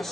Rein.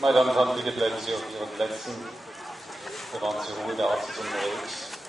Meine Damen und Herren, bitte bleiben Sie auf Ihren Plätzen. Bewahren Sie Ruhe, der Arzt ist unterwegs.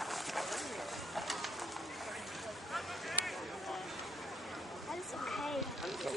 Ja,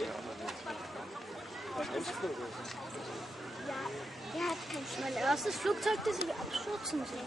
der hat kein Mein erstes Flugzeug, das ich abstürzen sehe.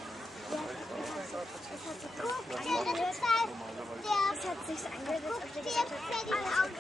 Ja, das hat sich angehört. Das hat sich angehört, als ob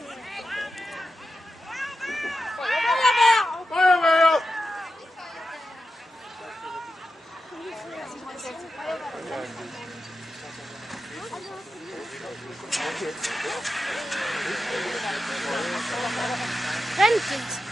der Renkind.